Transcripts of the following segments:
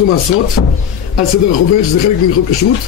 ומעשרות על סדר החוברת, שזה חלק מהלכות כשרות.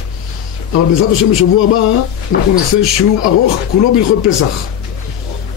אבל בעזרת השם בשבוע הבא אנחנו נעשה שיעור ארוך, כולו בהלכות פסח.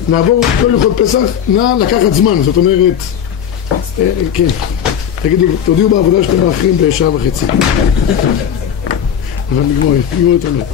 נעבור כל הלכות פסח, נא לקחת זמן, זאת אומרת אה, כן, תגידו, תודיעו בעבודה שאתם מאחרים בשעה וחצי. אבל נגמור, נגמור את הנושא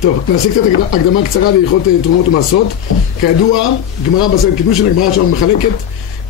טוב, נעשה קצת הקדמה קצרה להלכות אה, תרומות ומעשרות כידוע, גמרא בסרט קידושין, הגמרא שם מחלקת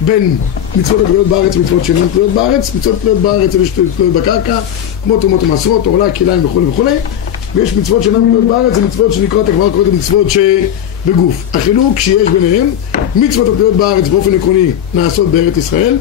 בין מצוות התלויות בארץ ומצוות שאינן תלויות בארץ. מצוות תלויות בארץ אלה שתלויות בקרקע כמו תרומות ומעשרות, עורלה, כליים וכולי וכולי ויש מצוות שאינן תלויות בארץ זה מצוות שנקראות הגמרא קוראת מצוות שבגוף החילוק שיש ביניהם מצוות התלויות בארץ באופן עקרוני נעשות בארץ ישראל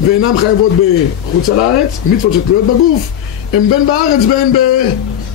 ואינן חייבות בחוץ על הארץ. מצוות שתלויות בגוף הן בין בארץ בין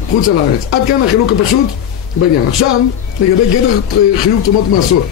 בחוץ על הארץ. עד כאן החילוק הפשוט בעניין. עכשיו לגבי גדר חיוב תרומות ומעשרות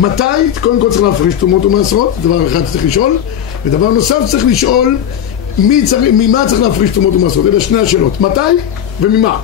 מתי, קודם כל צריך להפריש תרומות ומעשרות, דבר אחד צריך לשאול, ודבר נוסף צריך לשאול מי צריך, ממה צריך להפריש תרומות ומעשרות, אלה שני השאלות, מתי וממה.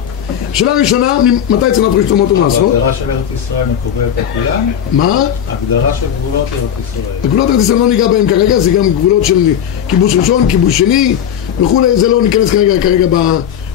השאלה הראשונה, מתי צריך להפריש תרומות ומעשרות? ההגדרה של ארץ ישראל מקובלת לכולם? מה? הגדרה של גבולות ארץ ישראל. גבולות ארץ ישראל לא ניגע בהם כרגע, זה גם גבולות של כיבוש ראשון, כיבוש שני וכולי, זה לא ניכנס כרגע, כרגע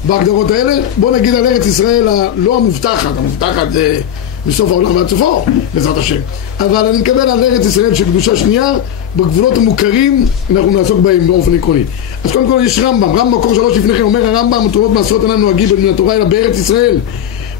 בהגדרות האלה. בוא נגיד על ארץ ישראל הלא המובטחת, המובטחת זה... מסוף העולם ועד סופו, בעזרת השם. אבל אני מקבל על ארץ ישראל של קדושה שנייה, בגבולות המוכרים, אנחנו נעסוק בהם באופן עקרוני. אז קודם כל יש רמב"ם, רמב"ם מקור שלוש לפני כן אומר הרמב"ם, תרומות מעשרות אינם נוהגים מן התורה אלא בארץ ישראל,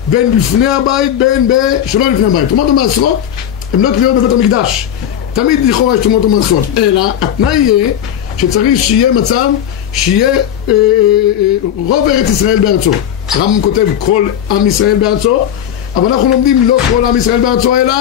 בין בפני הבית, בין. שלא לפני הבית. תרומות המעשרות הן לא תלויות בבית המקדש. תמיד לכאורה יש תרומות המעשרות, אלא התנאי יהיה שצריך שיהיה מצב שיהיה אה, אה, אה, רוב ארץ ישראל בארצו. רמב"ם כותב כל עם ישראל בארצו אבל אנחנו לומדים לא כל עם ישראל בארצו אלא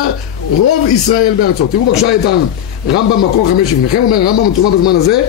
רוב ישראל בארצו. תראו בבקשה את הרמב"ם מקור חמש לפניכם, אומר הרמב"ם מתרומה בזמן הזה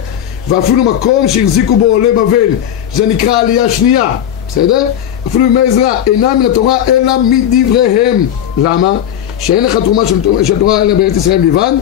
ואפילו מקום שהחזיקו בו עולי בבל זה נקרא עלייה שנייה, בסדר? אפילו ימי עזרא אינם מן התורה אלא מדבריהם. למה? שאין לך תרומה של, של תורה אלא בארץ ישראל בלבד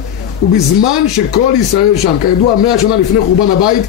ובזמן שכל ישראל שם, כידוע מאה שנה לפני חורבן הבית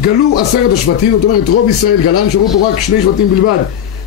גלו עשרת השבטים, זאת אומרת רוב ישראל גלה, נשארו פה רק שני שבטים בלבד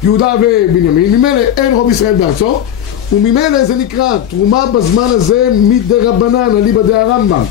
יהודה ובנימין, ממילא אין רוב ישראל בארצו וממילא זה נקרא תרומה בזמן הזה מדי רבנן, אליבא דהרמב"ם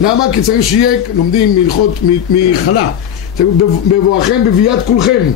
למה? כי צריך שיהיה, לומדים מלכות מחלה בבואכם בביאת כולכם.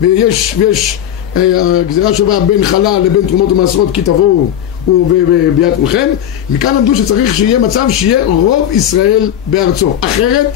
ויש, ויש הגזירה שווה בין חלה לבין תרומות ומעשרות כי תבואו בביאת כולכם. מכאן למדו שצריך שיהיה מצב שיהיה רוב ישראל בארצו. אחרת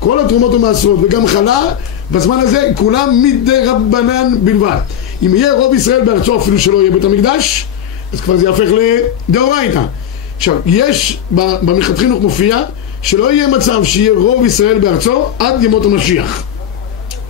כל התרומות ומעשרות וגם חלה בזמן הזה כולם מדי רבנן בלבד. אם יהיה רוב ישראל בארצו אפילו שלא יהיה בית המקדש אז כבר זה יהפך לדאורייתא. עכשיו, יש במלכת חינוך מופיע שלא יהיה מצב שיהיה רוב ישראל בארצו עד ימות המשיח.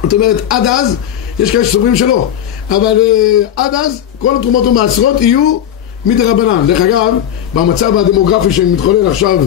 זאת אומרת, עד אז יש כאלה שסוברים שלא. אבל uh, עד אז כל התרומות ומעשרות יהיו מדי רבנן דרך אגב, במצב הדמוגרפי שמתחולל עכשיו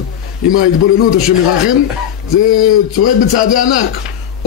עם ההתבוללות השם ירחם זה צועד בצעדי ענק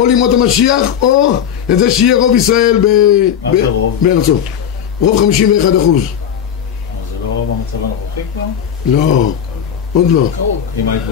או לימות המשיח או לזה שיהיה רוב ישראל ב... מה זה רוב? בארצו רוב 51 אחוז זה לא במצב הנוכחי כבר? לא, עוד לא?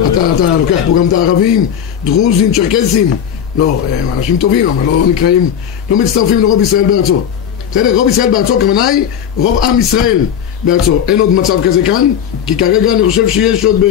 אתה, אתה לוקח פה גם את הערבים, דרוזים, צ'רקסים לא, הם אנשים טובים אבל לא נקראים, לא מצטרפים לרוב ישראל בארצו בסדר? רוב ישראל בארצו, הכוונה היא רוב עם ישראל בארצו. אין עוד מצב כזה כאן, כי כרגע אני חושב שיש עוד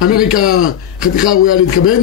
באמריקה חתיכה ראויה להתכבד.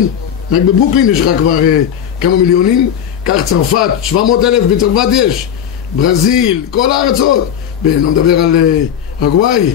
רק בברוקלין יש לך כבר אה, כמה מיליונים. קח צרפת, 700 אלף בצרפת יש. ברזיל, כל הארצות. ואני לא מדבר על אה, ארגוואי,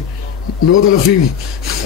מאות אלפים.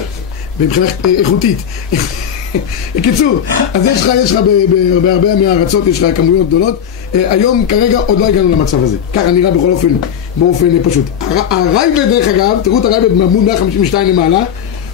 מבחינה אה, איכותית. בקיצור, אז יש לך, יש לך בהרבה מהארצות, יש לך כמויות גדולות. היום כרגע עוד לא הגענו למצב הזה. ככה נראה בכל אופן, באופן פשוט. הרייבד דרך אגב, תראו את הרייבד מעמוד 152 למעלה,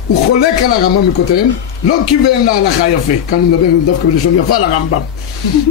הוא חולק על הרמב"ם וכותב, לא כיוון להלכה יפה. כאן הוא מדבר דווקא בלשון יפה לרמב"ם.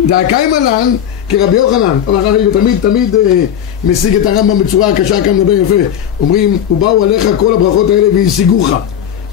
דאקאי מלן כרבי יוחנן. הרייבד תמיד תמיד אה, משיג את הרמב"ם בצורה קשה, כאן מדבר יפה. אומרים, ובאו עליך כל הברכות האלה והשיגוך.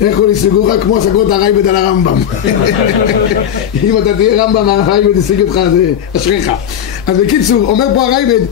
איך הוא השיגוך? כמו השגות הרייבד על הרמב"ם. אם אתה תהיה רמב"ם, הרייבד ישיג אותך, זה אשריך. אז בקיצור, אומר פה הרייבד,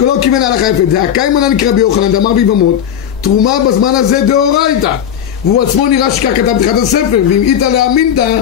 לא כיוון להלכה יפה, דאקאי מלן נקרא ביוחנן, דאמר ביבמות, תרומה בזמן הזה דאורייתא. והוא עצמו נראה שכך כתב תחילת הספר, ואם איתא להאמינתא,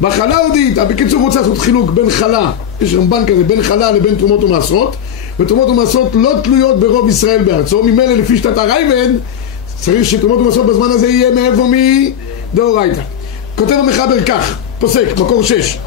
בחלה הודיעתא. בקיצור, הוא רוצה לעשות חילוק בין חלה, יש רמב"ן כזה, בין חלה לבין תרומות ומעשרות, ותרומות ומעשרות לא תלויות ברוב ישראל בארצו, ממילא לפי שיטת הרייבד, צריך שתרומות ומעשרות בזמן הזה יהיה מאיפה מדאורייתא. כותב המחבר כך, פוסק, מקור שש,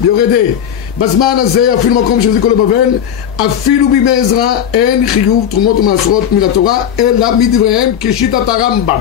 יורד ה'. בזמן הזה, אפילו מקום שהזיקו לבבל, אפילו בימי עזרא אין חיוב תרומות ומעשרות מן התורה, אלא מדבריהם כשיטת הרמב"ם.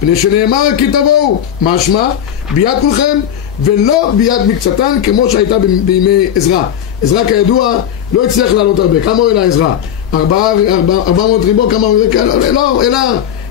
פני שנאמר כי תבואו, משמע ביד כולכם ולא ביד מקצתן כמו שהייתה בימי עזרא. עזרא כידוע לא הצליח לעלות הרבה, כמה עולה עזרא? ארבעה, ארבע, ארבע מאות ריבו, כמה זה, כאלה? לא, אלא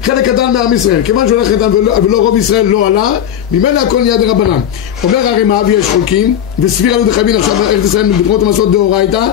חלק קטן מעם ישראל. כיוון שהוא הולך קטן ולא, ולא רוב ישראל לא עלה, ממילא הכל נהיה דרבנן. אומר הרי מה ויש חולקים, וסבירא להו דחייבין עכשיו ארץ ישראל בתרומות ומעשרות דאורייתא,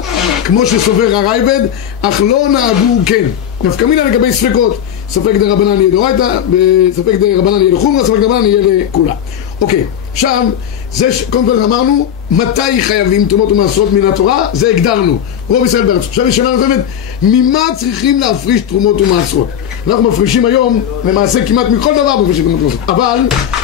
כמו שסובר הראב"ד, אך לא נהגו כן. נפקא מינה לגבי ספקות. ספק דרבנן יהיה דאורייתא, וספק דרבנן יהיה לחומרה, ספק דרבנן יהיה לקולא. אוקיי, עכשיו, זה ש... קודם כל אמרנו, מתי חייבים תרומות ומעשרות מן התורה? זה הגדרנו. רוב ישראל בארץ. עכשיו יש שאלה נוספת, ממה צריכים להפריש תרומות ומעשרות? אנחנו מפרישים היום, למעשה כמעט מכל דבר מפרישים תרומות ומעשרות. אבל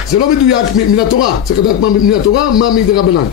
זה לא מדויק מן התורה. צריך לדעת מה מן התורה, מה מדי רבנן.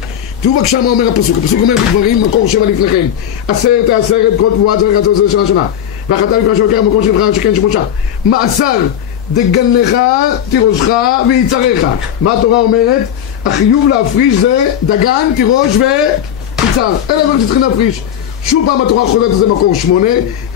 תראו בבקשה מה אומר הפסוק. הפסוק אומר בדברים, מקור שבע לפניכם. עשרת העשרת, כל תבואה צריך לעשות את זה שנה שנה. והחלטה לפני שלוקח במקום שנבחר שכן שמשה. מעשר דגנך תירושך ויצריך. מה התורה אומרת? החיוב להפריש זה דגן, תירוש ויצר. אלה הדברים שצריכים להפריש. שוב פעם התורה חוזרת לזה מקור שמונה.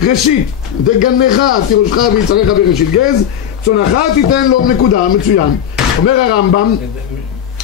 ראשית, דגנך תירושך ויצריך בראשית גז. צונך תיתן לו נקודה, מצוין. אומר הרמב"ם,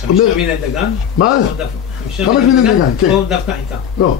חמישה מיני דגן? מה? חמישה חמש מיני מיני דגן, כן. או דווקא איתה? לא,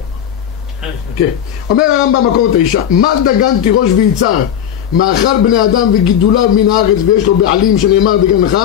כן. אומר הרמב"ם מקור תשע, מה דגן תירוש ויצר? מאכל בני אדם וגידוליו מן הארץ ויש לו בעלים שנאמר דגנך,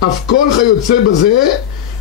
אף כל כיוצא בזה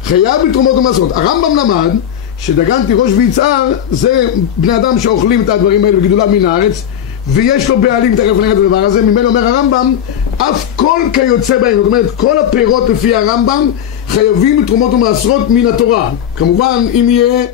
חייב בתרומות ומעשרות. הרמב"ם למד שדגן תירוש ויצהר זה בני אדם שאוכלים את הדברים האלה וגידוליו מן הארץ ויש לו בעלים, תכף נראה את הדבר הזה, ממנו אומר הרמב"ם, אף כל כיוצא בהם, זאת אומרת כל הפירות לפי הרמב"ם חייבים בתרומות ומעשרות מן התורה, כמובן אם יהיה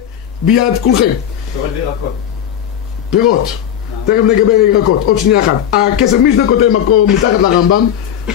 ביד כולכם. פירות. תכף נגבי ירקות. עוד שנייה אחת. הכסף משנה כותב מקור מתחת לרמב"ם,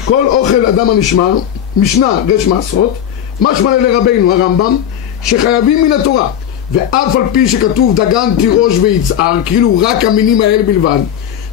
כל אוכל אדם הנשמר, משנה רש מעשרות, משמע לרבנו הרמב"ם, שחייבים מן התורה. ואף על פי שכתוב דגן תירוש ויצהר, כאילו רק המינים האלה בלבד,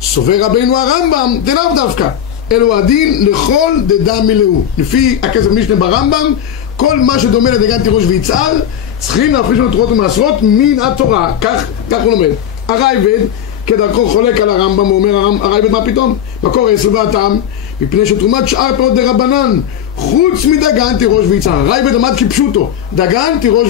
סובר רבנו הרמב"ם, דלאו דווקא. אלו הדין לכל דדם מלאו. לפי הכסף משנה ברמב"ם, כל מה שדומה לדגן תירוש ויצהר, צריכים להפריש לנו תורות ומעשרות מן התורה. כך, כך הוא לומד. הרייבד, כדרכו חולק על הרמב"ם, הוא אומר הרמ- הרייבד מה פתאום? מקור עשר והטעם, מפני שתרומת שאר פירות דרבנן, חוץ מדגן תירוש ויצהר. הרייבד עמד כפשוטו, דגן תירוש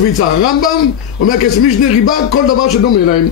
ויצהר. הרמב"ם אומר כסף משנה ריבה כל דבר שדומה להם.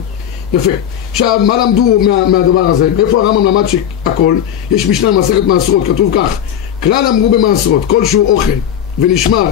יפה. עכשיו, מה למדו מה, מהדבר הזה? איפה הרמב"ם למד שהכל? יש משנה במסכת מעשרות, כתוב כך: כלל אמרו במעשרות, כלשהו אוכל ונשמר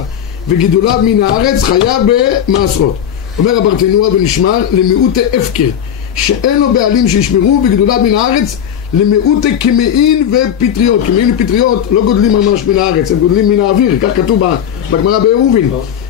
וגידוליו מן הארץ חייב במעשרות. אומר הברטנורה ונשמר למיעוטי הפקר, שאין לו בעלים שישמרו וגידוליו מן הארץ למיעוטי כמעין ופטריות. כמעין ופטריות לא גודלים ממש מן הארץ, הם גודלים מן האוויר, כך כתוב בגמרא בעירובין.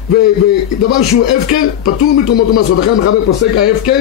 ודבר שהוא הפקר, פטור מתרומות ומעשרות. לכן המחבר פוסק ההפקר,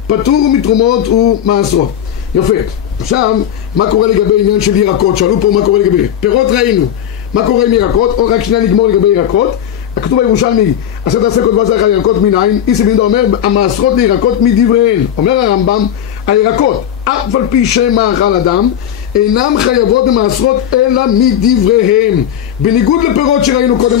פטור מתרומות ומעשרות. יפה. עכשיו, מה קורה לגבי עניין של ירקות? שאלו פה מה קורה לגבי פירות ראינו. מה קורה עם ירקות? או רק שנייה נגמור לגבי ירקות. כתוב בירושלמי, דבר צריך על ירקות מנין, איסי בן אומר, המעשרות לירקות מדבריהן. אומר הרמב"ם, הירקות, אף על פי שם מאכל אדם, אינם חייבות במעשרות אלא מדבריהם. בניגוד לפירות שראינו קודם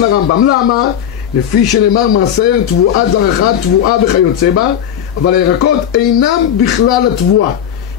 לרמב"ם. למה? לפי שנאמר מעשר תבואת זרחה, תבואה וכיוצא בה, אבל הירקות אינם בכלל התבואה.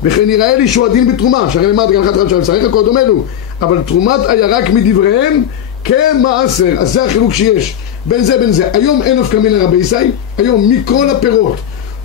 וכן נראה לי שהוא הדין בתרומה, שהרי נאמר דגן אחד של צריך הכל דומה לו, אבל תרומת הירק מדבריהם כמעשר, אז זה החילוק שיש בין זה בין זה. היום אין נפקא מינה רבי ישי, היום מכל הפירות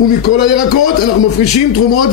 ומכל הירקות אנחנו מפרישים תרומות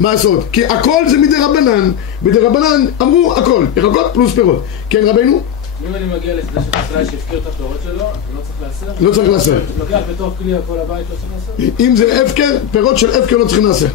ומעשרות, כי הכל זה מדי רבנן, מדי רבנן אמרו הכל, ירקות פלוס פירות. כן רבנו? אם אני מגיע לשדה של חקלאי שהפקיר את הפירות שלו, אני לא צריך לאסר? לא צריך לאסר. לוקח בתוך כלי הכל הבית, לא צריך לאסר? אם זה הפקר, פירות של הפקר לא צריכים לאסר.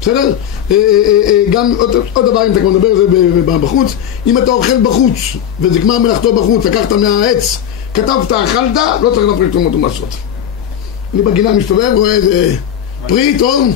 בסדר? אה, אה, אה, גם עוד, עוד דבר, אם אתה כבר מדבר על זה בחוץ, אם אתה אוכל בחוץ, וזה גמר מלאכתו בחוץ, לקחת מהעץ, כתבת, אכלת, לא צריך להפריש תרומות ומעשרות. אני בגינה מסתובב, רואה איזה פרי, טוב.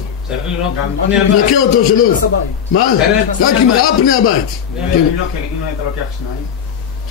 נקה אותו שלא... מה? רק אם ראה פני הבית.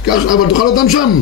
כן. אבל תאכל אותם שם,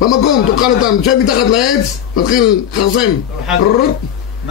במקום, תאכל אותם, תשב מתחת לעץ, מתחיל לכרסם.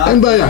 אין בעיה.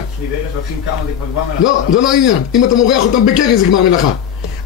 לא, זה לא העניין. אם אתה מורח אותם בקרי זה גמר מלאכה.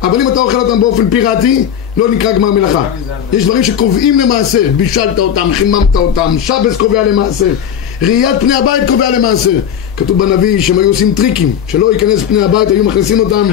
אבל אם אתה אוכל אותם באופן פיראטי, לא נקרא גמר מלאכה. יש דברים שקובעים למעשר. בישלת אותם, חיממת אותם, שבס קובע למעשר. ראיית פני הבית קובע למעשר. כתוב בנביא שהם היו עושים טריקים, שלא ייכנס פני הבית, היו מכניסים אותם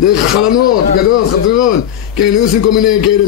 דרך החלונות, גדות, חצרות, כן, היו עושים כל מיני כאלה,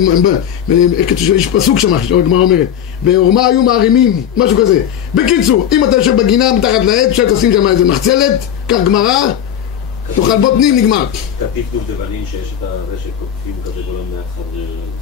איך כתוב, יש פסוק שם, הגמרא אומרת, בעורמה היו מערימים, משהו כזה. בקיצור, אם אתה יושב בגינה מתחת לעץ, אפשר תשים שם איזה מחצלת, קח גמרא, תאכל בוטנים, נגמר. כתיב דובדבנים שיש את הזה שקוטפים כזה כל המאחד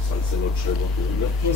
סלסלות שלמות.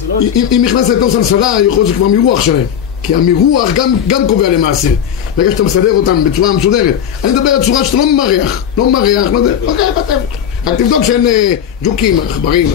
לא? אם אם נכנס לתוך סלסלה, יכול להיות שכבר מרוח שלהם. כי המרוח גם, גם קובע למעשה. ברגע שאתה מסדר אותם בצורה מסודרת. אני מדבר על צורה שאתה לא ממרח. לא ממרח, לא יודע. אוקיי, בטח. רק תבדוק שאין אה, ג'וקים, עכברים.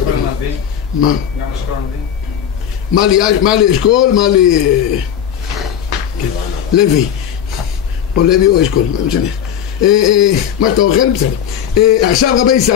מה? גם אשכול נביא. מה לי- מה לי אשכול? מה לי... אה, כן, לוי. או לוי או אשכול, לא משנה. אה, אה, מה שאתה אוכל, בסדר. אה, עכשיו רבי ישי,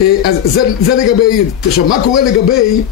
אה, אז זה, זה לגבי, עכשיו מה קורה לגבי,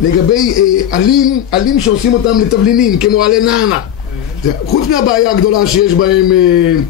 לגבי עלים, עלים שעושים אותם לתבלינים, כמו עלי נענה. חוץ מהבעיה הגדולה שיש בהם אה,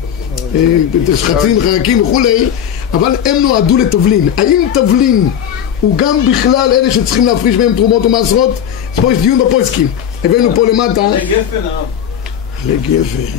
אה, חצים, חרקים וכולי, אבל הם נועדו לתבלין. האם תבלין הוא גם בכלל אלה שצריכים להפריש מהם תרומות ומעשרות? אז פה יש דיון בפויסקים. הבאנו פה למטה, זה גפן הרב. לגפן.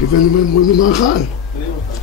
גפן הם אומרים למאכל.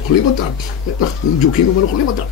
אוכלים אותם. בטח, הם ג'וקים אבל אוכלים אותם.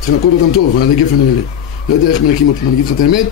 צריך לנקות אותם טוב, העלי גפן האלה. לא יודע איך מנקים אותם, אני אגיד לך את האמת.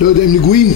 לא יודע, הם נגועים.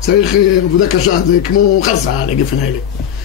צריך אה, עבודה קשה, זה כמו חסה, העלי גפן האלה.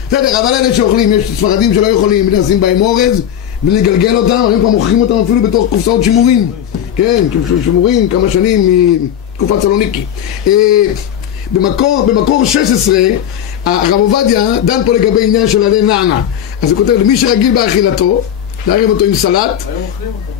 בסדר, אבל אלה שאוכלים, יש ספרדים שלא יכולים לשים בהם אורז ולגלגל אותם, היום כבר מוכרים אותם אפילו בתוך קופסאות שימורים. כן, שימורים כמה שנים מתקופת סלוניקי. אה, במקור 16, הרב עובדיה דן פה לגבי עניין של עלי נענה. אז הוא כותב, למי שרגיל באכילתו, להרים אותו עם סלט, היום אוכלים אותו.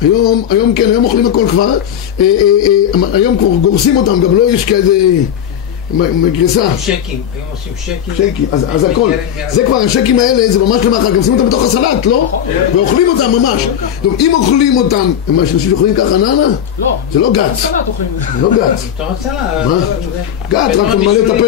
היום, היום כן, היום אוכלים הכל כבר, אה, אה, אה, היום כבר גורסים אותם, גם לא יש כזה מ- מגרסה. שקים, היום עושים שקים. שקי, אז, אז הכל, זה כבר השקים האלה, זה ממש למאכל, גם שמים אותם בתוך הסלט, לא? ואוכלים אותם ממש. טוב, אם אוכלים אותם, מה, שאנשים אוכלים ככה נענה? לא. זה לא גץ. זה לא גץ. מה? גת, רק ממלא את הפה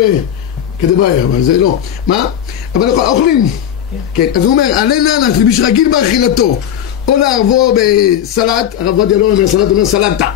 כדבעי, אבל זה לא. מה? אבל אוכל- אוכלים. כן, אז הוא אומר, עלי נענש למי שרגיל באכילתו, או לערבו בסלט, הרב עובדיה לא אומר סלט, אומר סלטה,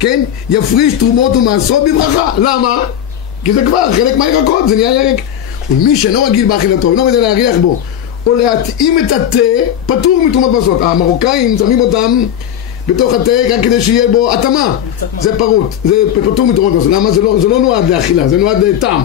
כן? יפריש תרומות ומעשרות בברכה. למה? כי זה כבר חלק מהירקות, זה נהיה ירק. ומי שאינו רגיל באכילתו, אינו יודע להריח בו, או להתאים את התה, פטור מתרומות מעשרות. המרוקאים שמים אותם בתוך התה רק כדי שיהיה בו התאמה. זה פרוט, זה פטור מתרומות מעשרות. למה? זה לא, זה לא נועד לאכילה, זה נועד לטעם.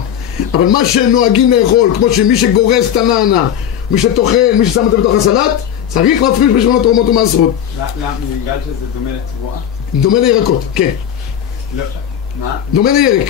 אבל מה שנוהגים לאכול, כמו שמי שגורס את הנענה, מי שטוחן, מי ששם את זה בתוך הסלט, צריך להפריש בשביל תרומות ומעשרות. למה? בגלל שזה דומה לתבואה? דומה לירקות, כן. לא. מה? דומה לירק.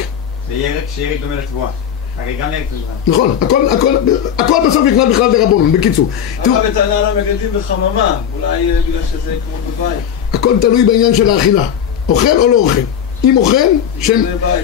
זה ירק שירק דומה לתבואה. הרי גם ירק זה. נכון, הכל, הכל, הכל בסוף נכנס בכלל דרבנון, בקיצור. הרב את הנעלה מגדלים בחממה. אולי אה, בגלל שזה כמו בבית. הכל תלוי בעניין של האכילה. אוכל או לא אוכל? אם אוכל,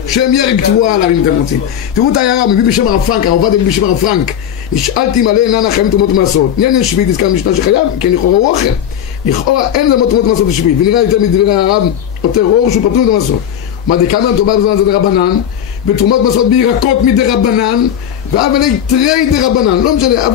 שם, ירק תבואה עליו אם אתם רוצים. תראו את העיירה, מביא בשם הרב פרנק, הרב עובדיה מביא בשם הרב פרנק. נשאלתי מלא איננה חיים תרומות ומעשרות. עניין שביעית הזכר משנה שחייב, כן לכאורה הוא אוכל. לכאורה אין להם תרומות ומעשרות בשביעית. ונראה יותר מדברי הרב, יותר אור שהוא פטור ממעשרות. מה דקאמר תרומה בזמן זה דרבנן, ותרומות מעשרות בירקות מדרבנן, ואף עלי תרי דרבנן. לא משנה,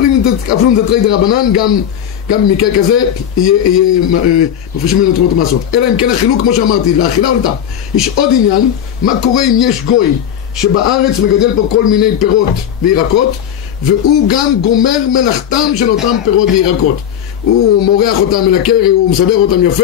אפילו אם זה תרי דרבנן, גם... גם במקרה כזה יהיה, יהיה אה, מפרישים ממנו תרומות ומעשרות. אלא אם כן החילוק, כמו שאמרתי, לאכילה או לטעם. יש עוד עניין, מה קורה אם יש גוי שבארץ מגדל פה כל מיני פירות וירקות, והוא גם גומר מלאכתם של אותם פירות וירקות. הוא מורח אותם אל הקרי, הוא מסדר אותם יפה.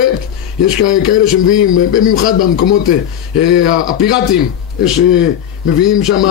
יש כאלה שמביאים, במיוחד במקומות אה, אה, הפיראטיים, יש, אה, מביאים שם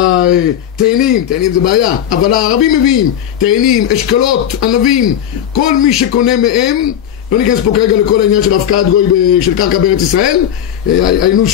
תאנים, תאנים זה בעיה, אבל הערבים מביאים תאנים, אשכולות, ענבים, כל מי שקונה מהם, לא ניכנס פה כרגע לכל העניין של הפקעת גוי ב- של קרקע בארץ ישראל, אה, היינו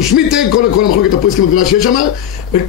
שמיטה, כל, כל המחלוקת הפריסקים הגדולה שיש שם,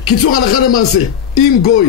קיצור הלכה למעשה, אם גוי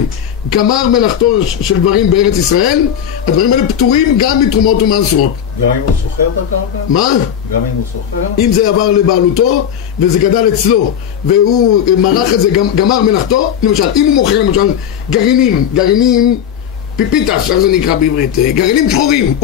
גמר מלאכתו של דברים בארץ ישראל, הדברים האלה פטורים גם מתרומות ומעשרות. גם אם הוא שוכר את הקרקע? מה? גם אם הוא שוכר? אם זה עבר לבעלותו וזה גדל אצלו והוא מרח את זה, גמ- גמר מלאכתו, למשל, אם הוא מוכר למשל גרעינים, גרעינים פיפיטס, איך זה נקרא בעברית? אה, גרעינים שחורים,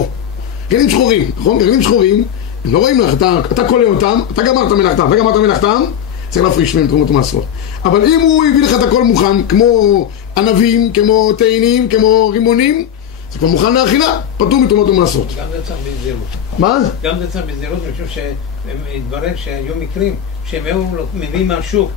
גרעינים שחורים, נכון? גרעינים שחורים, הם לא ראויים לך, אתה, אתה קולה אותם, אתה גמרת מלאכתם, אתה גמרת מלאכתם, צריך להפריש מהם תרומות ומעשרות. אבל אם הוא הביא לך את הכל מוכן, כמו ענבים, כמו תאנים, כמו רימונים, זה כבר מוכן לאכילה, פטור מתרומות ומעשרות. גם זה צריך בזהירות. מה? גם זה צריך בזהירות, אני חושב שהתברר שהיו מקרים שהם היו מביאים מהשוק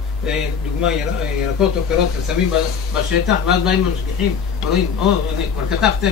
דוגמה, יר- ירקות או פירות, שמים ב- בשטח, ואז באים המשגיחים, רואים, או, כבר כתבתם,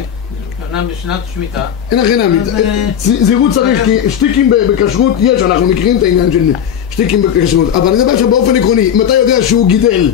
אומנם בשנת שמיטה, אין נעמית. אז, אה, זהירות צריך, כי שטיקים בכשרות יש, אנחנו מכירים את העניין של שטיקים בכשרות. אבל אני מדבר עכשיו באופן עקרוני, אם אתה יודע שהוא גידל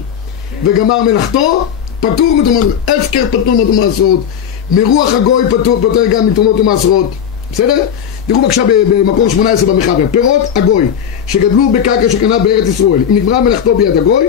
וגמר מלאכתו, פטור מתרומות, הפקר פטור מתרומות מעשרות, מרוח הגוי פטור, פטור גם מתרומות ומעשרות. בסדר? תראו בבקשה במקור 18 במחבר, פירות הגוי שגדלו בקרקע שקנה בארץ ישראל, אם נגמרה מלאכתו ביד הגוי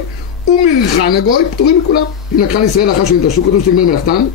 ומרחן הגוי, פטורים מכולם. אם לקחן ישראל לאחר נתשו, קודם שתגמר מלאכתן,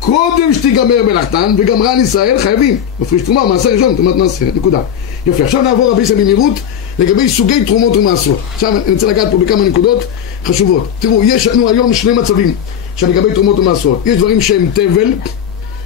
קודם שתיגמר מלאכתן וגמרן ישראל חייבים. מפריש תרומה, מעשר ראשון, תרומת מעשר, נקודה. יופי, עכשיו נעבור רבי במהירות לגבי סוגי תרומות ומעשרות. עכשיו אני רוצה לגעת פה בכמה נקודות חשובות. תראו, יש לנו היום שני מצבים שלגבי תרומות ומעשרות. יש דברים שהם תבל,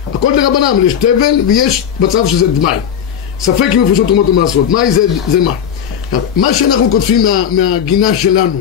הכל דרבנן, יש תבל ויש מצב שזה דמאי. ספק אם יפרשו תרומות ומעשרות. מאי זה, זה מה? מה שאנחנו כותבים מה, מהגינה שלנו,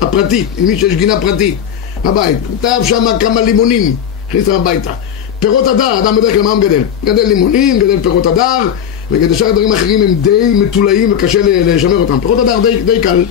הפרטית, עם מי שיש גינה פרטית, בבית, כתב שם כמה לימונים, הכניס אותם הביתה. פירות הדר, אדם בדרך כלל מה הוא מגדל? מגדל לימונים, מגדל פירות הדר, וגם שאר הדברים האחרים הם די מטולאים וקשה לשמר אותם. פירות הדר די, די קל.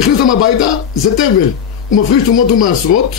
הכניס אותם הביתה, זה תבל. הוא מפריש תרומות ומעשרות,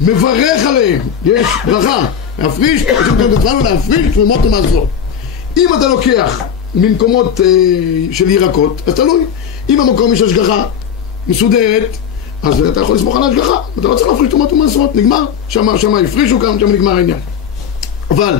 מברך עליהם, יש ברכה. להפריש, התחלנו להפריש תרומות ומעשרות. אם אתה לוקח ממקומות אה, של ירקות, אז תלוי. אם המקום יש השגחה מסודרת, אז אתה יכול לסמוך על ההשגחה. אתה לא צריך להפריש תרומות ומעשרות, נגמר. שם, הפרישו כאן, שם נגמר העניין. אבל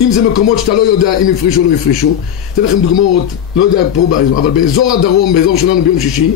אם זה מקומות שאתה לא יודע אם הפרישו או לא הפרישו, אתן לכם דוגמאות, לא יודע פה באזור, אבל באזור הדרום, באזור שלנו ביום שישי,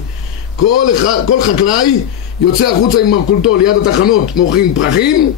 כל, כל חקלאי יוצא החוצה עם מרכולתו ליד התחנות, מוכרים פרחים,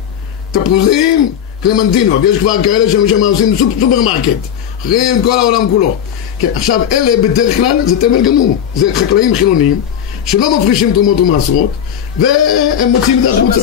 תפוזים, קלמנטינות. יש כבר כאלה שהם שם עושים סופ, סופרמרקט. אחרים כל העולם כולו. כן, עכשיו, אלה בדרך כלל זה טבל גמור. זה חקלאים חילוניים שלא מפרישים תרומות ומעשרות, והם מוציאים את זה החוצה.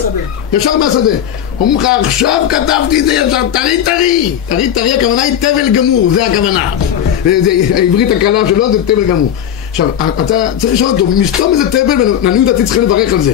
ישר מהשדה. אומרים לך, עכשיו קטפתי את זה ישר, טרי טרי. טרי טרי, הכוונה היא טבל גמור, זה הכוונה. זה, זה, העברית הקלה שלו זה טבל גמור. עכשיו, אתה צריך לשאול אותו, מן הסתם זה טבל, ולעניות דעתי צריכים לברך על זה.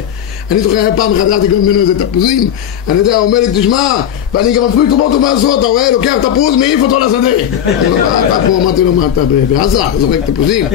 אני זוכר, היה פעם אחת גם ממנו איזה תפוזים, אני יודע, הוא אומר לי, תשמע, ואני גם מפריש תרומות ומעשרות, אתה רואה, לוקח תפוז, מעיף אותו לשדה. אני אומר, "מה אתה פה, אמרתי לו, מה אתה בעזה, זורק תפוזים?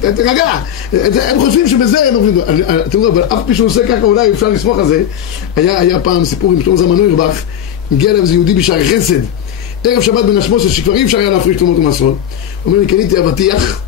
תרגע. הם חושבים שבזה הם אני- תראו, אבל אף פי שהוא עושה ככה, אולי אפשר לסמוך על זה. היה פעם סיפור עם שלמה זלמן נוירבך, הגיע אליו איזה יהודי בשערי חסד. ערב שבת בן השמוסס, שכבר אי אפשר היה להפריש תרומות ומעשרות. הוא אומר לי, קניתי אבטיח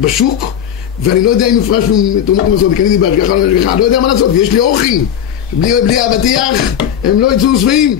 בשוק, ואני לא יודע אם הפרשנו תרומות ומעשרות, קניתי בהשגחה לא בהשגחה, אני לא יודע מה לעשות, ויש לי אורחים. בלי, האבטיח, הם לא יצאו שבעים.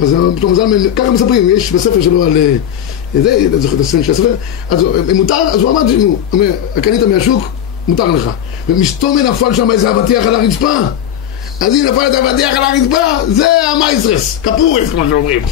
אז שלמה זלמן, ככה מספרים, יש בספר שלו על... אה, זה, אתה זוכר את הסצנה של הספר? אז מותר, אז הוא אמר, נו, קנית מהשוק, מותר לך. ומסתומי נפל שם איזה אבטיח על הרצפה. אז אם נפל את האבטיח על הרצפה, זה המייסרס, קפורס, כמו שאומרים.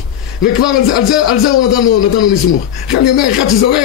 וכבר על זה, על זה, על זה הוא נתן לו לסמוך. עכשיו אני אומר, אחד שזורק,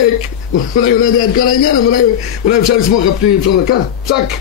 אולי הוא לא יודע את כל העניין, אבל אולי, אולי אפשר לסמוך על פנים, אפשר דקה, פסק.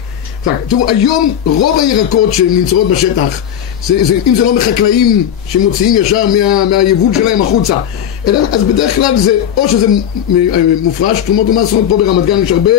פסק. תראו, היום רוב הירקות שנמצאות בשטח, זה, זה, אם זה לא מחקלאים שמוציאים ישר מה, מהיבול שלהם החוצה, אלא, אז בדרך כלל זה, או שזה מ- מופרש, תרומות ומעשרות, פה ברמת גן יש הרבה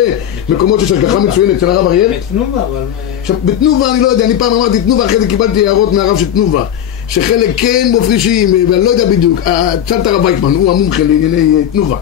מקומות שיש השגחה מצוינת של הרב אריאל. בתנובה, אבל... אה, עכשיו, בתנובה אני לא יודע, אני פעם אמרתי תנובה, אחרי זה קיבלתי הערות מהרב של תנובה, שחלק כן מפרישים, ואני לא יודע בדיוק, אה, את הרב וייטמן, הוא המומחה לענייני אה, תנובה.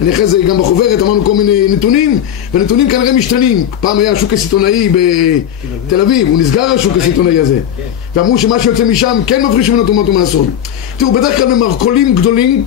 אני אחרי זה גם בחוברת אמרנו כל מיני נתונים, והנתונים כנראה משתנים. פעם היה השוק הסיטונאי בתל אביב, הוא נסגר השוק הסיטונאי הזה. ואמרו שמה שיוצא משם כן מפריש ממנו תרומות ומעשרות. תראו, בדרך כלל במרכולים גדולים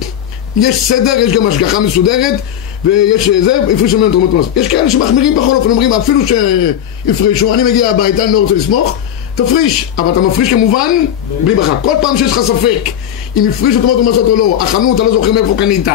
יש סדר, יש גם השגחה מסודרת, ויש אה, זה, הפרישו ממנו תרומות ומעשרות. יש כאלה שמחמירים בכל אופן, אומרים אפילו שהפרישו, אני מגיע הביתה, אני לא רוצה לסמוך, תפריש, אבל אתה מפריש כמובן בלי ברכה. כל פעם שיש לך ספק אם הפרישו תרומות ומעשרות או לא, החנות, אתה לא זוכר מאיפה קנית,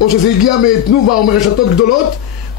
או שזה הגיע מתנובה או מרשתות גדולות,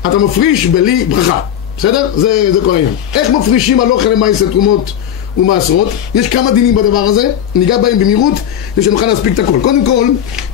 אתה מפריש בלי ברכה. בסדר? זה, זה כל העניין. איך מפרישים הלוך למעשה תרומות ומעשרות? יש כמה דינים בדבר הזה, ניגע בהם במהירות, כדי שנוכל להספיק את הכל. קודם כל,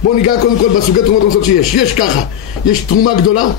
בואו ניגע קודם כל בסוגי תרומות ומעשרות שיש. יש ככה, יש תרומה גדולה,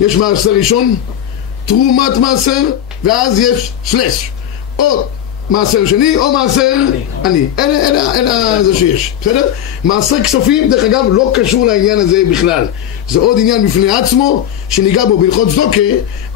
יש מעשר ראשון, תרומת מעשר, ואז יש שלש. או מעשר שני או מעשר עני. אלה, אלה, אלה זה שיש, בסדר? מעשר כספים, דרך אגב, לא קשור לעניין הזה בכלל. זה עוד עניין בפני עצמו, שניגע בו בהלכות צדוקה.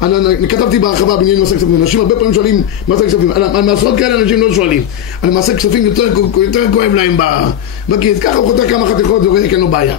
אני, כתבתי בהרחבה בעניין מעשר כספים. אנשים הרבה פעמים שואלים מעשר כספים. על, מעשרות כאלה אנשים לא שואלים. על מעשר כספים יותר, יותר כואב להם בכיס. ככה הוא חותר כמה חתיכות ורואה, כן, לא בעיה.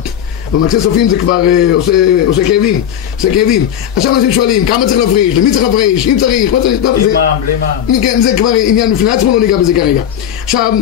במקצה סופים זה כבר אה, עושה, עושה כאבים, עושה כאבים. עכשיו אנשים שואלים, כמה צריך להפריש, למי צריך להפריש, אם צריך, מה צריך, בלי זה, מע"מ, בלי מע"מ. כן, זה כבר עניין בפני עצמו, לא ניגע בזה כרגע. עכשיו,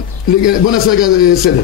בואו נעשה רגע אה, סדר.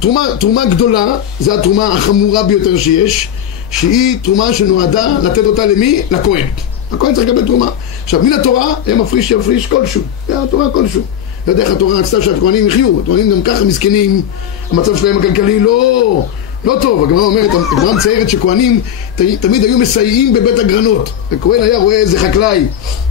תרומה, תרומה גדולה, זו התרומה החמורה ביותר שיש, שהיא תרומה שנועדה לתת אותה למי? לכהן. הכהן צריך לקבל תרומה. עכשיו, מן התורה, היה מפריש שיפריש כלשהו. זה התורה כלשהו. לא יודע איך התורה רצתה שהכהנים יחיו. הכהנים גם ככה מסכנים, המצב שלהם הכלכלי לא... לא טוב, הגמרא אומרת, הגמרא מציירת שכהנים תמיד היו מסייעים בבית הגרנות. הכהן היה רואה איזה חקלאי,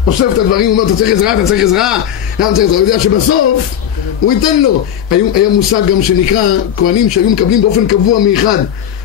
אוסף את הדברים, הוא אומר, אתה צריך עזרה, אתה צריך עזרה, למה צריך עזרה? הוא יודע שבסוף הוא ייתן לו. היו, היה מושג גם שנקרא כהנים שהיו מקבלים באופן קבוע מאחד.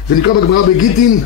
זה נקרא בגמרא בגיטין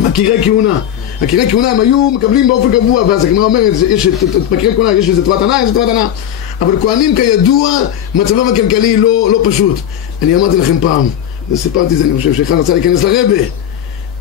מכירי כהונה. מכירי כהונה הם היו מקבלים באופן קבוע, ואז הגמרא אומרת, יש את מכירי כהונה, יש איזה תורת הנאה, איזה תורת הנאה. אבל כהנים כידוע, מצבם הכלכלי לא, לא פשוט. אני אמרתי לכם פעם, סיפרתי את זה, אני חושב שאחד רצה להיכנס לרבה.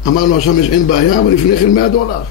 אמרנו, השמש אין בעיה, אבל לפני כן 100 דולר.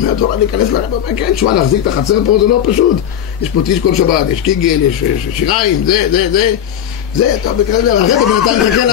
100 דולר להיכנס לרבה, אומר, כן, תשמע, להחזיק את החצר פה זה לא פשוט. יש פה טיש כל שבת, יש קיגל, יש שיריים, זה, זה, זה. זה, טוב, בכאלה, הרב בינתיים מחכה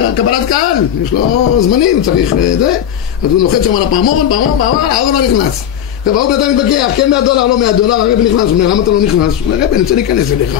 לקבלת קהל, יש לו זמנים, צריך אה, זה. אז הוא נוחת שם על הפעמון, פעמון, פעמון, הרב לא נכנס. טוב, ההוא בינתיים מתווכח, כן 100 דולר, לא 100 דולר, הרב נכנס, הוא אומר, למה אתה לא נכנס? הוא אומר, רב, אני רוצה להיכנס אליך.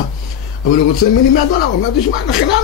אבל הוא רוצה ממני 100 דולר, הוא אומר, תשמע,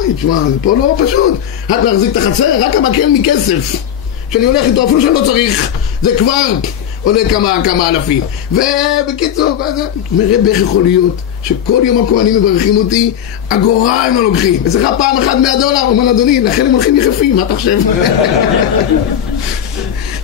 לי, תשמע, זה פה לא פשוט. רק להחזיק את החצר, רק המקל מכסף. שאני הולך איתו, אפילו שאני לא צריך, זה כבר עולה כמה, כמה אלפים. ובקיצור, אומר, איך יכול להיות שכל יום הכהנים מברכים אותי, אגורה הם לא לוקחים. אצלך פעם אחת 100 דולר, הוא אומר, אדוני, לכן הם הולכים יחפים, מה אתה חושב?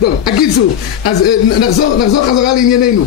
טוב, הקיצור, אז אה, נחזור, נחזור חזרה לענייננו.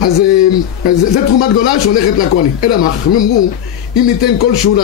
אז, אה, אז זה תרומה גדולה שהולכת לכהנים. אלא מה, חכמים אמרו, אם ניתן כלשהו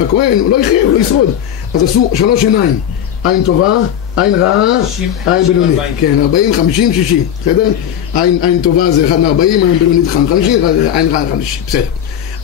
לכהן, הוא לא יחיה, הוא לא ישרוד. אז עשו שלוש עיניים. עין טובה, עין רעה, עין בינונית. כן, 40, 50, 60, בסדר? עין, עין טובה זה אחד מ-40, עין בינונית 50, עין רעה 50, בסדר.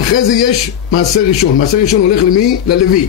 אחרי זה יש מעשר ראשון. מעשר ראשון הולך למי? ללוי.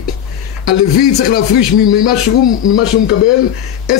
הלוי צריך להפריש ממה שהוא, ממה שהוא מקבל 10%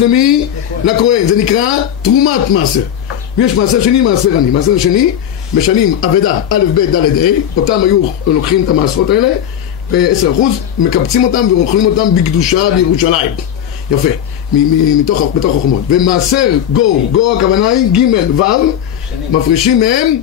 למי? לכהן. זה נקרא תרומת מעשר. ויש מעשר שני, מעשר עני. מעשר שני, משנים אבדה, א', ב', ד', ה', אותם היו לוקחים את המעשרות האלה, ב-10%, מקבצים אותם ואוכלים אותם בקדושה בירושלים. יפה, מתוך, בתוך. ומעשר גו, גו הכוונה היא ג' ו', מפרישים מהם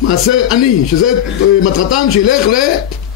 מעשר עני, שזה אה, מטרתם שילך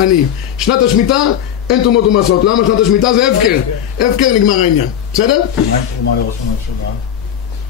לעני. שנת השמיטה אין תרומות ומעשרות. למה שנת השמיטה זה הפקר? הפקר נגמר העניין. בסדר? מה עם תרומה לראש הממשלה?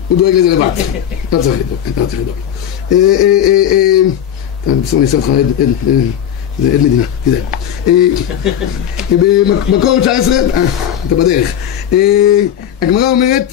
הוא דואג לזה לבד. לא צריך לדאוג, לא צריך לדאוג. אה, אה, אה, אה, בסוף אני אעשה אותך עד, אה, זה מדינה, תיזהר. אה, במקור 19, אה, אתה בדרך. אה, הגמרא אומרת,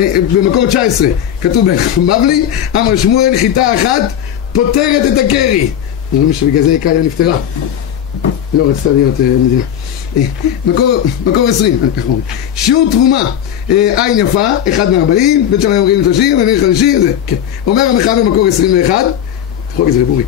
אה, במקור 19, כתוב בבבלי, אמר שמואל, חיטה אחת פותרת את הקרי. אומרים שבגלל זה קריה נפטרה. לא רצתה להיות אה, מדינה. אה, מקור, 20, אה. שיעור תרומה, אה, עין יפה, אחד מארבעים, בית שמאי אומרים שלושים, ומאיר חמישי, זה, כן. אומר המחאה במקור 21, תחוק את זה לבורי.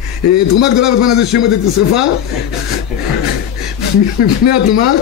תרומה גדולה בזמן הזה שעומדת את השרפה, מפני הטומאה,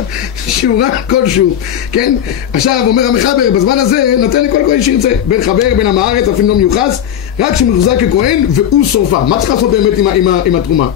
שיעורה כלשהו, כן? עכשיו, אומר המחבר, בזמן הזה נותן לכל כהן שירצה, בין חבר, בין עם הארץ, אפילו לא מיוחס, רק שמוחזק ככהן והוא שורפה. מה צריך לעשות באמת עם, התרומה?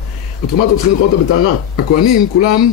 התרומה אתה צריך לאכול אותה בטהרה. הכהנים כולם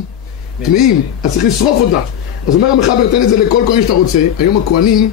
טמאים, אז צריך לשרוף אותה. אז אומר המחבר, תן את זה לכל כהן שאתה רוצה. היום הכהנים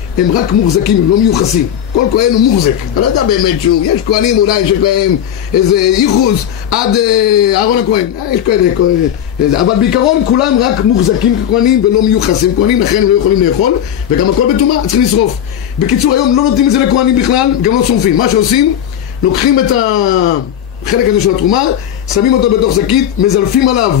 הם רק מוחזקים, הם לא מיוחסים. כל כהן הוא מוחזק. אתה לא יודע באמת שהוא, יש כהנים אולי שיש להם איזה ייחוס עד אה, אהרון הכהן. אה, יש כאלה, כהן, איזה, אבל בעיקרון כולם רק מוחזקים ככהנים ולא מיוחסים כהנים, לכן הם לא יכולים לאכול, וגם הכל בטומאה, צריכים לשרוף. בקיצור, היום לא נותנים את זה לכהנים בכלל, גם לא שורפים. מה שעושים, לוקחים את החלק הזה של התרומה, שמים אותו בתוך שקית, מזלפים עליו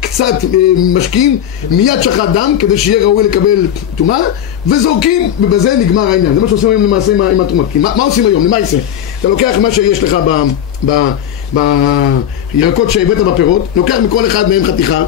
קצת אה, משקים, מיד שחט דם, כדי שיהיה ראוי לקבל טומאה, וזורקים, ובזה נגמר העניין. זה מה שעושים היום למעשה עם, עם. כי מה, מה עושים היום? למה יעשה? אתה לוקח מה שיש לך בירקות שהבאת בפירות, לוקח מכל אחד מהם חתיכה,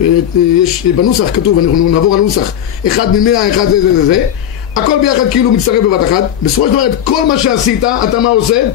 אה, יש, בנוסח כתוב, אנחנו נעבור על הנוסח, אחד ממאה, אחד זה זה זה זה, הכל ביחד כאילו מצטרף בבת אחת, בסופו של דבר את כל מה שעשית, אתה מה עושה?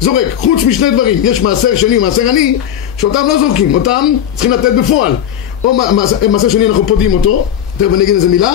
זורק, חוץ משני דברים, יש מעשר שני ומעשר עני, שאותם לא זורקים, אותם צריכים לתת בפועל. או מע- מעשר- מעשר שני אנחנו פודים אותו, תכף אני אגיד איזה מילה,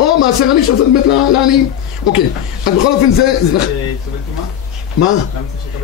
או מעשר עני שרוצה באמת לעניים. אוקיי, אז בכל אופן זה... אה? מה?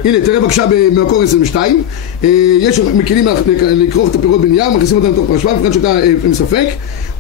הנה, תראה בבקשה במקור 22, אה, יש מקלים לכרוך את הפירות בנייר, מכניסים אותם לתוך פרשווה, בפרט שאתה אה, עם ספק,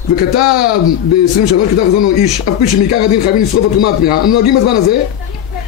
וכתב ב-23, כתב חזון איש, אף פי שמעיקר הדין חייבים לשרוף התרומה הטמאה, הם נוהגים בזמן הזה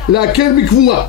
להקל בקבורה,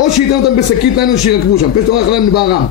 או שייתן אותם בשקית לנו שירקבו שם, פשט אורח להם לבערם,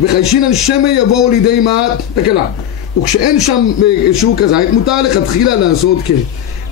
וחיישינן שמא יבואו לידי מה תקלה, וכשאין שם אה, שיעור כזית, מותר לכתחילה לעשות כן.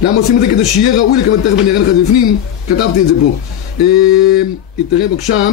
למה עושים את זה? כדי שיהיה ראוי לקבל, תכף אני אראה לך את זה בפנים, כתבתי את זה פה. אה, תראה בבקשה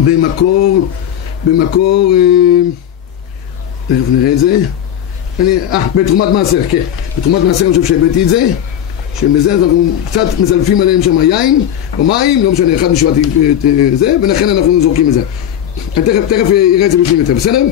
במקור, במקור, אה, תכף נראה את זה. אני, אה, בתרומת מעשר, כן. בתרומת מעשר אני חושב שהבאתי את זה. שבזה אנחנו קצת מזלפים עליהם שם יין או מים, לא משנה, אחד משבט זה, ולכן אנחנו זורקים את זה. אני תכף, תכף יראה את זה בפנים יותר, בסדר?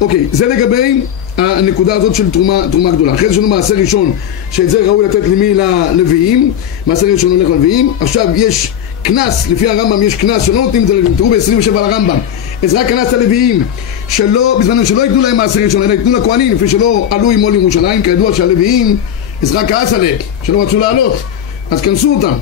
אוקיי, זה לגבי הנקודה הזאת של תרומה, תרומה גדולה. אחרי זה יש לנו מעשר ראשון, שאת זה ראוי לתת למי? ללוויים. מעשר ראשון הולך ללוויים. עכשיו יש קנס, לפי הרמב"ם יש קנס שלא נותנים את זה ללוויים. תראו ב-27 על הרמב"ם. עזרה קנס ללוויים, שלא, בזמן שלא ייתנו להם מעשר ראשון, אלא ייתנו לכהנים, לפי שלא עלו עמו לירושלים, כידוע שהלוויים, עזרה כעס עליהם, שלא רצו לעלות. אז כנסו אותם.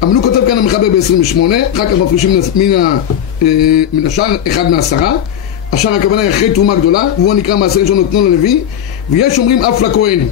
המלוק כותב כאן המחבר ב-28, אחר כך מפרישים מן, אה, מן השאר אחד מעשרה. השאר הכוונה היא אחרי תרומה גדולה, והוא נקרא מעשר ראשון נתנו ללוי, ויש אומרים אף לכהן.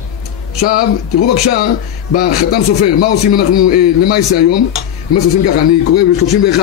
עכשיו, תראו בבקשה, בחתם סופר, מה עושים אנחנו, אה, למה יעשה היום? מה שעושים ככה, אני קורא ב-31.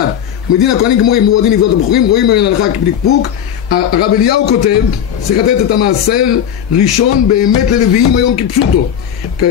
מדין הכהנים גמורים, הוא הדין לבדות הבחורים, רואים ממנו הלכה כפקפוק. הרב אליהו כותב, צריך לתת את המעשר ראשון באמת ללוויים היום כפשוטו.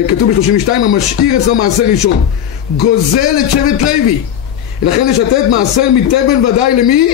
כתוב ב-32, המשאיר אצלו מעשר ראשון. גוזל את שבט לוי. לכן יש לתת מעשר מתבל ודאי למי?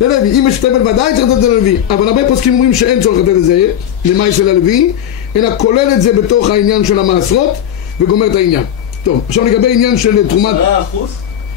ללוי. אם יש תבל ודאי צריך לתת ללוי. אבל הרבה פוסקים אומרים שאין צורך לתת את זה למעשה ללוי, אלא כולל את זה בתוך העניין של המעשרות וגומר את העניין. טוב, עכשיו לגבי עניין של תרומת... עשרה אחוז?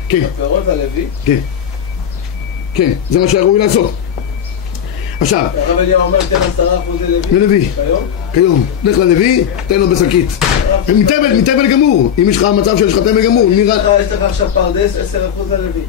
כן. הפירות הלוי? כן. כן, זה מה שהיה ראוי לעשות. עכשיו, הרב אליהו אומר תן עשרה אחוז ללוי? כיום? כיום, לך ללוי, תן לו בשקית. מתבל, מתבל גמור. אם יש לך מצב שיש לך תבל גמור, נראה... יש לך עכשיו פרדס, עשר אחוז ללוי.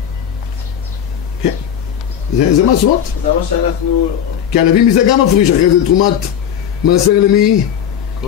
זה, זה מעשרות. זה מה שאנחנו... כי הלוי מזה גם מפריש אחרי זה תרומת מעשר למי?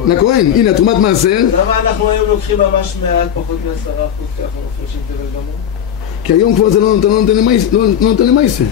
לכהן. הנה, תרומת מעשר. למה אנחנו היום לוקחים ממש מעט, פחות מעשרה אחוז ככה מפרישים תבל גמור? כי היום כבר זה לא נותן, לא נותן למעשר.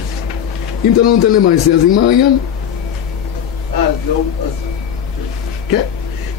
אם אתה לא נותן למעשר, אז נגמר העניין. אה. כן.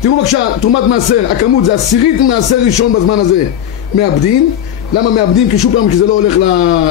תראו בבקשה, תרומת מעשר, הכמות זה עשירית מעשר ראשון בזמן הזה מאבדים. למה מאבדים? כי שוב פעם, כי זה לא הולך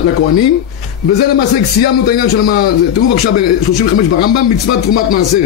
לכהנים. וזה למעשה, סיימנו את העניין של מה... תראו בבקשה ב-35 ברמב"ם, מצוות תרומת מעשר.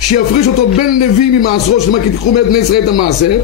שיפריש אותו בין לוי ממעשרו, אומרת, כי תיקחו בני ישראל את המעשר.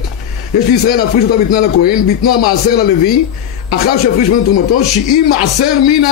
יש לישראל להפריש אותו בתנא לכהן, בתנו המעשר ללוי, אחר שיפריש ממנו תרומתו, שאם מעשר מן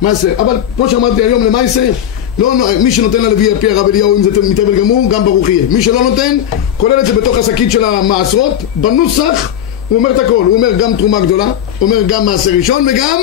המעשר. אבל כמו שאמרתי היום למעשר, לא, מי שנותן ללוי על פי הרב אליהו, אם זה מתבל גמור, גם ברוך יהיה. מי שלא נותן, כולל את זה בתוך השקית של המעשרות, בנוסח הוא אומר את הכל, הוא אומר גם תרומה גדולה, אומר גם מעשר ראשון וגם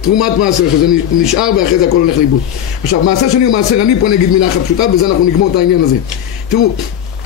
תרומת מעשר, שזה נשאר ואחרי זה הכל הולך לאיבוד. עכשיו, מעשר שני הוא מעשר עני, פה אני אגיד מילה אחת פשוטה, בזה אנחנו נגמור את העניין הזה. תראו,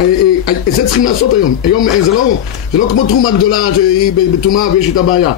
אה, אה, את זה צריכים לעשות היום. היום אה, זה לא, זה לא כמו תרומה גדולה שהיא בטומאה ויש איתה בעיה.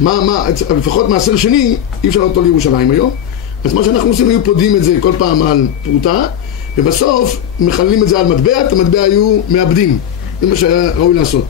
מה, מה, לפחות מעשר שני, אי אפשר אותו לירושלים היום. אז מה שאנחנו עושים, היו פודים את זה כל פעם על פרוטה, ובסוף מחללים את זה על מטבע, את המטבע היו מאבדים. זה מה שהיה ראוי לעשות.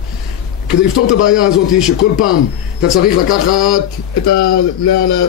כדי לפתור את הבעיה הזאת שכל פעם אתה צריך לקחת את ה...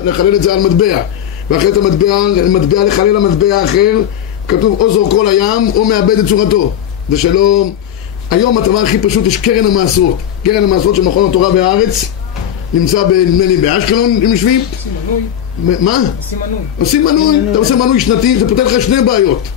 לחלל את זה על מטבע ואחרי את המטבע, מטבע לחלל למטבע אחר כתוב או זורקו לים או מאבד את צורתו זה שלא... היום הדבר הכי פשוט יש קרן המעשרות קרן המעשרות של מכון התורה בארץ נמצא נדמה לי באשקלון אם יושבים עושים מנוי מה? עושים מנוי עושים מנוי, אתה עושה מנוי שנתי, זה פותר לך שני בעיות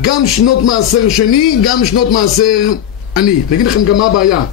גם שנות מעשר שני, גם שנות מעשר עני. אני אגיד לכם גם מה הבעיה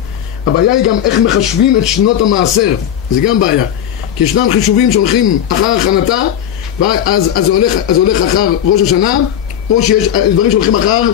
הבעיה היא גם איך מחשבים את שנות המעשר, זה גם בעיה. כי ישנם חישובים שהולכים אחר הכנתה, ואז אז זה, הולך, הולך אחר ראש השנה, או שיש דברים שהולכים אחר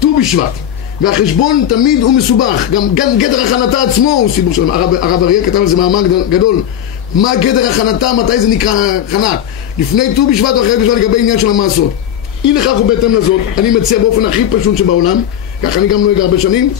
ט"ו בשבט. והחשבון תמיד הוא מסובך, גם, גם גדר הכנתה עצמו הוא סיבוך שלנו. הרב, הרב אריאל כתב על זה מאמר גדול, מה גדר הכנתה, מתי זה נקרא הכנת, לפני ט"ו בשבט או אחרי בשבט לגבי עניין של המעשות. אי לכך ובהתאם לזאת, אני מציע באופן הכי פשוט שבעולם, ככה אני גם נוהג הרבה שנים,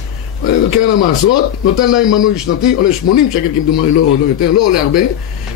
קרן המעשרות, נותן להם מנוי שנתי, עולה 80 שקל כמדומני, לא, לא יותר, לא עולה הרבה.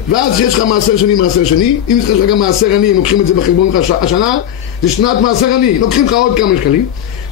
ואז יש לך מעשר שני, מעשר שני. אם יש לך גם מעשר עני, הם לוקחים את זה בחשבון לך השנה זה שנת מעשר עני, לוקחים לך עוד כמה שקלים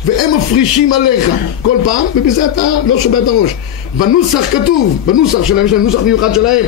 והם מפרישים עליך כל פעם, ובזה אתה לא שובר את הראש בנוסח כתוב, בנוסח שלהם, יש להם נוסח מיוחד שלהם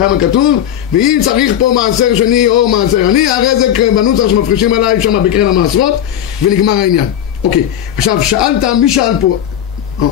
למה כתוב? ואם צריך פה מעשר שני או מעשר עני, הרי זה בנוסח שמפרישים עליי שם בקרן המעשרות, ונגמר העניין. אוקיי, עכשיו שאלת, מי שאל פה? אה,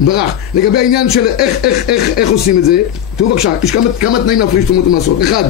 ברח. לגבי העניין של איך, איך, איך, איך עושים את זה, תראו בבקשה, יש כמה, כמה תנאים להפריש תרומות ומעשרות. אחד,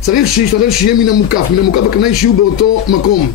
צריך שישתדל שיהיה מן המוקף. מן המוקף הכוונה שיהיו באותו מקום.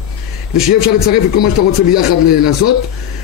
כדי שיהיה אפשר לצרף את כל מה שאתה רוצה ביחד לעשות.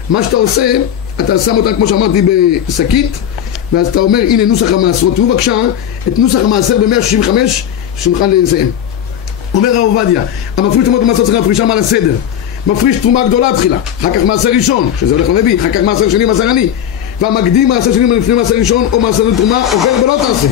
מה שאתה עושה, אתה שם אותם, כמו שאמרתי, בשקית, ואז אתה אומר, הנה נוסח המעשרות. תראו בבקשה את נוסח המעשר ב-165, שנוכל לסיים. אומר הרב עובדיה, המפריש תרומות ומעשרות צריך להפרישם על הסדר. מפריש תרומה גדולה תחילה, אחר כך מעשר ראשון, שזה הולך ללוי, אחר כך מעשר שני, מעשר עני. והמקדים מעשר שני לפני מעשר ראשון או מעשר לתרומה, עובר ולא תעשה.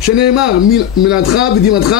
שנאמר, "מ- מנעתך ודמעתך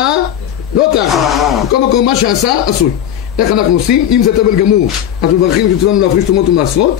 לא תעשה. בכל מקום מה שעשה, עשוי. איך אנחנו עושים? אם זה תבל גמור, אז מברכים לנו להפריש תרומות ומעשרות.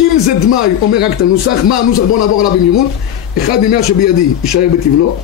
אם זה דמאי, אומר רק את הנוסח. מה הנוסח? בואו נעבור עליו במהירות. אחד ממאה שבידי יישאר בטבלו.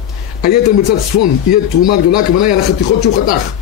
היתר מצד צפון יהיה תרומה גדולה, הכוונה היא על החתיכות שהוא חתך.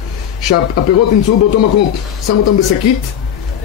שהפירות נמצאו באותו מקום, שם אותם בשקית,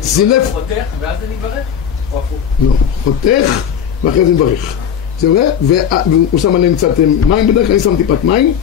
זילף, חותך ואז אני אברך? או הפוך? לא, חותך ואחרי זה מברך. זה עולה, וה- והוא שם עליהם קצת אה, מים בדרך כלל, אני שם טיפת מים,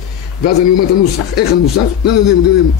ואז אני אומר את הנוסח. איך הנוסח? לא יודעים, יודעים,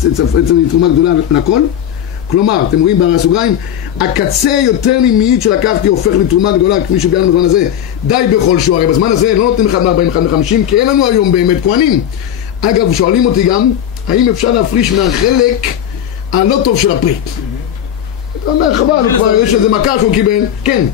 אצלנו תרומה גדולה לכל. כלומר, אתם רואים בסוגריים, הקצה יותר ממאית שלקחתי הופך לתרומה גדולה, כפי שביארנו בזמן הזה, די בכל שהוא, הרי בזמן הזה לא נותנים אחד מ-40, אחד מ-50, כי אין לנו היום באמת כהנים. אגב, שואלים אותי גם, האם אפשר להפריש מהחלק הלא טוב של הפרי? אתה אומר, חבל, כבר יש איזה מכה שהוא קיבל, כן.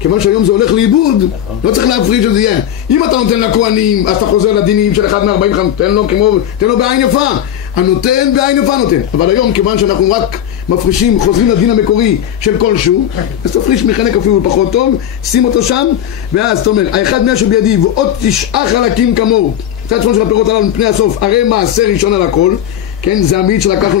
כיוון שהיום זה הולך לאיבוד, לא צריך להפריש שזה יהיה. אם אתה נותן לכהנים, אז אתה חוזר לדינים של אחד מ-45, תן לו כמו, תן לו בעין יפה. הנותן בעין יפה נותן. אבל היום, כיוון שאנחנו רק מפרישים, חוזרים לדין המקורי של כלשהו, אז תפריש מחלק אפילו פחות טוב, שים אותו שם, ואז אתה אומר, האחד מאה שבידי ועוד תשעה חלקים כמוהו. צד שמאל של הפירות הללו מפני הסוף, הרי מעשר ראשון על הכל, כן, זה המאית שלקחנו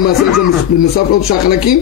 מעשר ראשון בנוסף לעוד תשעה חלקים.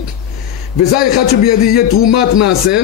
וזה האחד שבידי יהיה תרומת מעשר,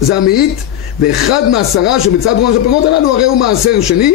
זה המאית, ואחד מעשרה שבצד תרומה של הפירות הללו הרי הוא מעשר שני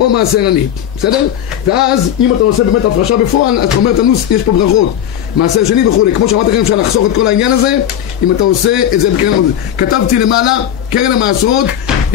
או מעשר עני, בסדר? ואז אם אתה עושה באמת הפרשה בפועל, אז אתה אומר תנוס, יש פה ברכות, מעשר שני וכולי, כמו שאמרתי לכם אפשר לחסוך את כל העניין הזה, אם אתה עושה את זה בקרן המעשרות. כתבתי למעלה, קרן המעשרות,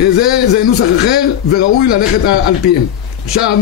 זה, זה נוסח אחר וראוי ללכת על פיהם. עכשיו,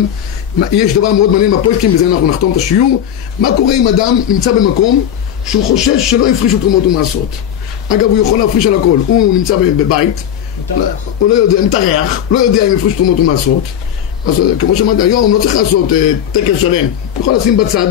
יש דבר מאוד מעניין בפוסקים, בזה אנחנו נחתום את השיעור, מה קורה אם אדם נמצא במקום שהוא חושש שלא יפרישו תרומות ומעשרות. אגב, הוא יכול להפריש על הכל. הוא נמצא בבית, הוא לא יודע, מתארח, לא יודע אם יפריש תרומות ומעשרות. אז אה, כמו שאמרתי, היום לא צריך לעשות אה, טקס שלם. הוא יכול לשים בצד,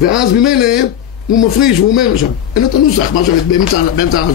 ואז ממילא הוא מפריש, והוא אומר שם, אין לו את הנוסח, מה שאני באמצע, באמצע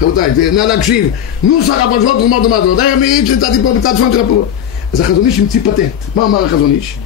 רבותיי, נא להקשיב, נוסח הפרשות תרומות ומעשרות, זה מעיד שנתתי פה בצד שמאל של הפרשות. אז החזון איש המציא פטנט. מה אמר החזון איש?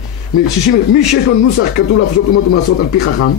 מי שיש לו נוסח כתוב להפרשות תרומות ומעשרות על פי חכם,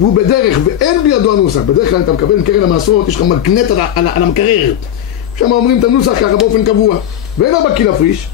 והוא בדרך ואין בידו הנוסח, בדרך כלל אתה מקבל מקרן המעשרות, יש לך מגנט על, על, על המקרר. שם אומרים את הנוסח ככה באופן קבוע. ואין לו בקיא להפריש,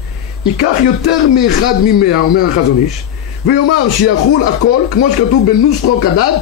ייקח יותר מאחד ממאה, אומר החזון איש, ויאמר שיחול הכל כמו שכתוב בנוסחו כדת,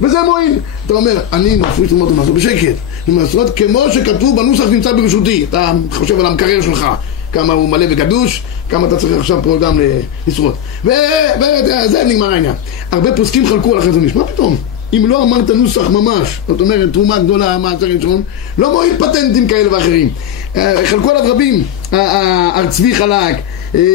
וזה מועיל. אתה אומר, אני מפריש תרומות ומעשרות בשקט, ומעשרות כמו שכתוב בנוסח נמצא ברשותי. אתה חושב על המקרר שלך, כמה הוא מלא וגדוש, כמה אתה צריך עכשיו פה גם ל- לשרוד. וזה נגמר העניין. הרבה פוסקים חלקו על החזון איש, מה פתאום? אם לא אמרת נוסח ממש, זאת אומרת תרומה גדולה, מעשר ראשון, לא מועיל פטנטים כאלה ואחרים. אה, חלקו עליו רבים, ה- ה- הרב צבי חלק, אה,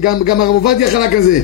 גם, גם הרב עובדיה חלק על זה,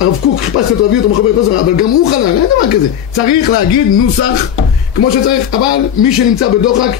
הרב קוק, חיפשתי אותו, הביא אותו מחבר תוסר, אבל גם הוא חלק, אין דבר כזה. צריך להגיד נוסח כמו שצריך, אבל מי שנמצא בדוחק,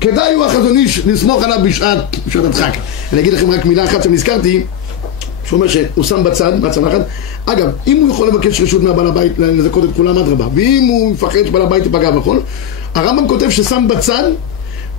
כדאי הוא החזון איש לסמוך עליו בשעת, בשעת הדחק. אני אגיד לכם רק מילה אחת שנזכרתי, שהוא אומר שהוא שם בצד, מהצלחת. אגב, אם הוא יכול לבקש רשות מהבעל הבית לזכות את כולם, אדרבה. ואם הוא יפחד שבעל הבית ייפגע בכל, הרמב"ם כותב ששם בצד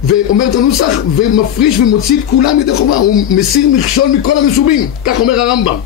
ואומר את הנוסח ומפריש ומוציא את כולם ידי חובה. הוא מסיר מכשול מכל המשובים. כך אומר הרמב"ם.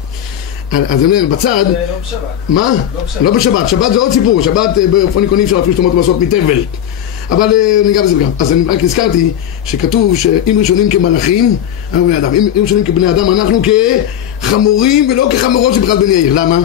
אז אני אומר, בצד... לא בשבת. מה? לא בשבת. לא בשבת, שבת זה עוד סיפור, שבת אה, באופן עקרוני אפשר להפריש תרומות ומעשרות מתבל. אבל אה, ניגע בזה גם. אז אני רק נזכרתי שכתוב שאם ראשונים כמלאכים, אנחנו בני אדם. אם ראשונים כבני אדם, אנחנו כחמורים ולא כחמורות של בכלל בן יאיר. למה?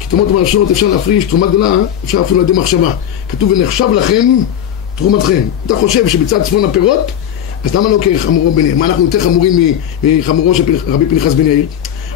כי תרומות ומעשרות אפשר להפריש, תרומה גדולה, אפשר אפילו על ידי מחשבה. כתוב ונחשב לכם תרומתכם. אתה חושב שבצד צפון הפירות, אז למה לא כחמורו בן יאיר? מה אנחנו יותר חמורים מחמורו של רבי פנחס בן יאיר?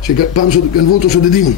שפעם שוד- גנבו אותו שודדים.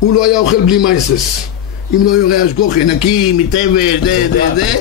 הוא לא היה אוכל בלי מייסרס. אם לא יורה אשגוכי, נקי, מתבל, זה, זה, זה.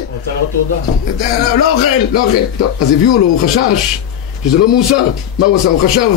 אתה לא אוכל, לא אוכל. טוב, אז הביאו לו, הוא חשש שזה לא מאוסר. מה הוא עשה? הוא חשב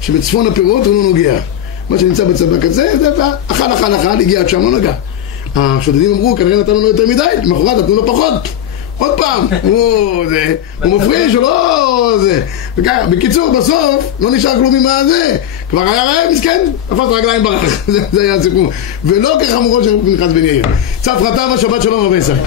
שבצפון הפירות הוא לא נוגע. מה שנמצא בצבא כזה, זה אכל, אכל, אכל, הגיע עד שם, לא נגע. השודדים אמרו, כנראה נתנו לו יותר מדי, למחרת נתנו לו פחות. עוד פעם, הוא, זה, הוא מפריש, הוא לא... זה. בקיצור, בסוף לא נשאר כלום ממה זה. כבר היה רעב, מסכן, תפס רגליים ברח. זה, היה הסיפור. ולא כחמורו של פנחס בן יאיר. צפרתה בשבת שלום רבי ישראל.